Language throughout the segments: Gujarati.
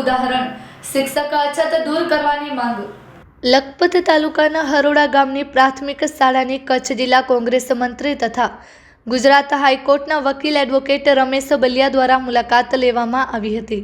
ઉદાહરણ. શિક્ષક અછત દૂર કરવાની માંગ. લખપત તાલુકાના હરોડા ગામની પ્રાથમિક શાળાની કચ્છ જિલ્લા કોંગ્રેસ મંત્રી તથા ગુજરાત હાઈકોર્ટના વકીલ એડવોકેટ રમેશ બલિયા દ્વારા મુલાકાત લેવામાં આવી હતી.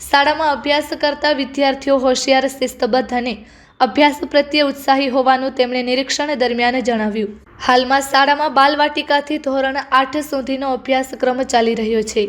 શાળામાં અભ્યાસ કરતા વિદ્યાર્થીઓ હોશિયાર, શિસ્તબદ્ધ અને અભ્યાસ પ્રત્યે ઉત્સાહી હોવાનું તેમણે નિરીક્ષણ દરમિયાન જણાવ્યું. હાલમાં શાળામાં બાલવાટિકાથી ધોરણ આઠ સુધીનો અભ્યાસક્રમ ચાલી રહ્યો છે.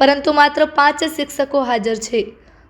પરંતુ માત્ર પાંચ શિક્ષકો હાજર છે.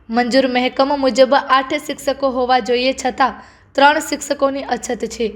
મંજૂર મહેકમ મુજબ આઠ શિક્ષકો હોવા જોઈએ છતાં ત્રણ શિક્ષકોની અછત છે.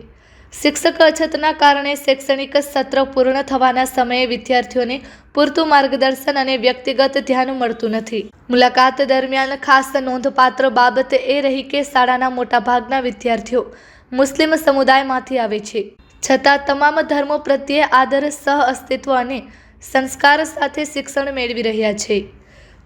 શિક્ષક અછતના કારણે શૈક્ષણિક સત્ર પૂર્ણ થવાના સમયે વિદ્યાર્થીઓને પૂરતું માર્ગદર્શન અને વ્યક્તિગત ધ્યાન મળતું નથી. મુલાકાત દરમિયાન ખાસ નોંધપાત્ર બાબત એ રહી કે શાળાના મોટાભાગના વિદ્યાર્થીઓ મુસ્લિમ સમુદાયમાંથી આવે છે. છતાં તમામ ધર્મો પ્રત્યે આદર, સહ અસ્તિત્વ અને સંસ્કાર સાથે શિક્ષણ મેળવી રહ્યા છે.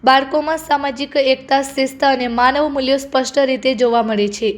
બાળકોમાં સામાજિક એકતા, શિસ્ત અને માનવ મૂલ્યો સ્પષ્ટ રીતે જોવા મળે છે,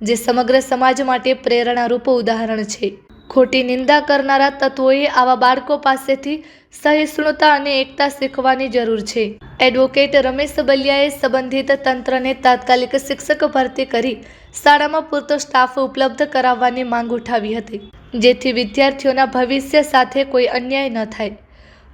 જે સમગ્ર સમાજ માટે પ્રેરણારૂપ ઉદાહરણ છે. ખોટી નિંદા કરનારા તત્વોએ આવા બાળકો પાસેથી સહિષ્ણુતા અને એકતા શીખવાની જરૂર છે. એડવોકેટ રમેશ બલિયાએ સંબંધિત તંત્રને તાત્કાલિક શિક્ષક ભરતી કરી શાળામાં પૂરતો સ્ટાફ ઉપલબ્ધ કરાવવાની માંગ ઉઠાવી હતી, જેથી વિદ્યાર્થીઓના ભવિષ્ય સાથે કોઈ અન્યાય ન થાય.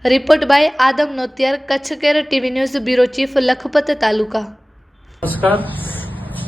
Report by Adam Notiyar Kutch care TV news bureau chief, Lakhpat taluka. નમસ્કાર.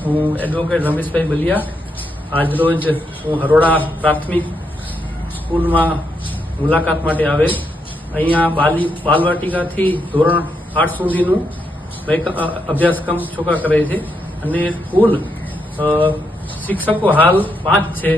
હું એડવોકેટ રમેશભાઈ બલિયા. આજરોજ હું હરોડા પ્રાથમિક સ્કૂલમાં મુલાકાત માટે આવેલ. અહીંયા બાલી, બાલવાટિકાથી ધોરણ આઠ સુધીનું અભ્યાસક્રમ છોકરા કરે છે. અને કુલ શિક્ષકો હાલ પાંચ છે.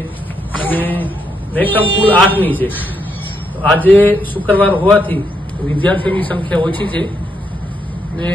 અને મેકમ કુલ આઠની છે. આજે શુક્રવાર હોવાથી વિદ્યાર્થીઓની સંખ્યા ઓછી છે. ને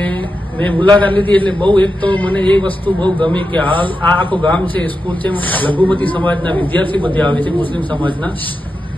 મેં મુલાકાત લીધી એટલે બહુ એક તો મને એ વસ્તુ બહુ ગમી કે હાલ આ આખું ગામ છે સ્કૂલ છે લઘુમતી સમાજના વિદ્યાર્થી બધે આવે છે, મુસ્લિમ સમાજના.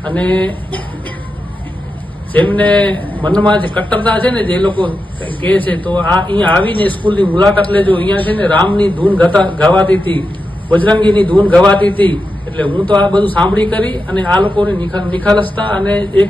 અને જેમને મનમાં જે કટ્ટરતા છે ને જે લોકો કહે છે તો આ અહીંયા આવીને સ્કૂલની મુલાકાત લેજો. અહીંયા છે ને રામની ધૂન ગવાતી હતી, બજરંગીની ધૂન ગવાતી હતી. એટલે હું તો આ બધું સાંભળી કરી અને આ લોકોની નિખાલસતા અને એક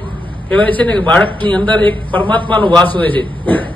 કહેવાય છે ને કે બાળકની અંદર એક પરમાત્માનો વાસ હોય છે.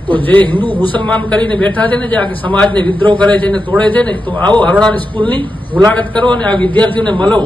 તો જે હિન્દુ મુસલમાન કરીને બેઠા છે ને, જે આખી સમાજને વિદ્રોહ કરે છે ને, તોડે છે ને, તો આવો હરોડાની સ્કૂલની મુલાકાત કરો અને આ વિદ્યાર્થીઓને મળો.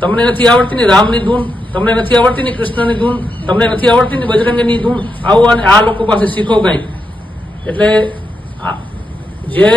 તમને નથી આવડતી ને રામની ધૂન, તમને નથી આવડતી ને કૃષ્ણની ધૂન, તમને નથી આવડતી ને બજરંગની ધૂન, આવો અને આ લોકો પાસે શીખો કંઈ એટલે આ જે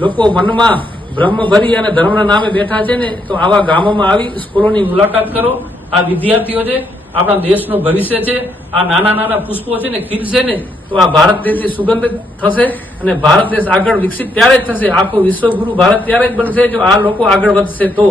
લોકો મનમાં બ્રહ્મ ભરી અને ધર્મના નામે બેઠા છે ને, તો આવા ગામોમાં આવી સ્કૂલોની મુલાકાત કરો. આ વિદ્યાર્થીઓ છે, આપણા દેશનું ભવિષ્ય છે, આ નાના નાના પુષ્પો છે ને ખીલશે ને, તો આ ભારત દેશની સુગંધ થશે અને ભારત દેશ આગળ વિકસિત ત્યારે જ થશે. આખું વિશ્વગુરુ ભારત ત્યારે જ બનશે જો આ લોકો આગળ વધશે તો.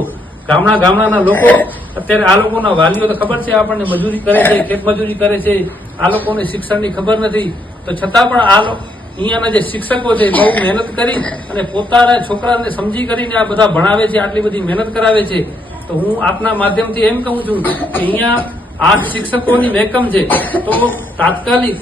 ગામડા ગામડાના લોકો, અત્યારે આ લોકોના વાલીઓ તો ખબર છે આપણને, મજૂરી કરે છે, ખેતમજૂરી કરે છે. આ લોકોને શિક્ષણની ખબર નથી. તો છતાં પણ આ લોકો અહીંયાના જે શિક્ષકો છે બહુ મહેનત કરી અને પોતાના છોકરાને સમજી કરીને આ બધા ભણાવે છે, આટલી બધી મહેનત કરાવે છે. તો હું આપના માધ્યમથી એમ કહું છું કે અહીંયા આઠ શિક્ષકોની મહેકમ છે. તો તાત્કાલિક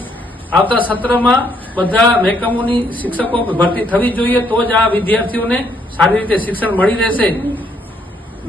આવતા સત્રમાં બધા મહેકમોની શિક્ષકો ભરતી થવી જોઈએ, તો જ આ વિદ્યાર્થીઓને સારી રીતે શિક્ષણ મળી રહેશે.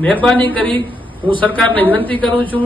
મહેરબાની કરી હું સરકારને વિનંતી કરું છું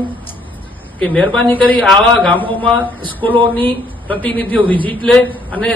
કે મહેરબાની કરી આવા ગામોમાં સ્કૂલોની પ્રતિનિધિઓ વિઝિટ લે અને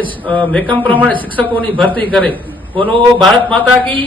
મેકમ પ્રમાણે શિક્ષકોની ભરતી કરે. બોલો, ભારત માતા કી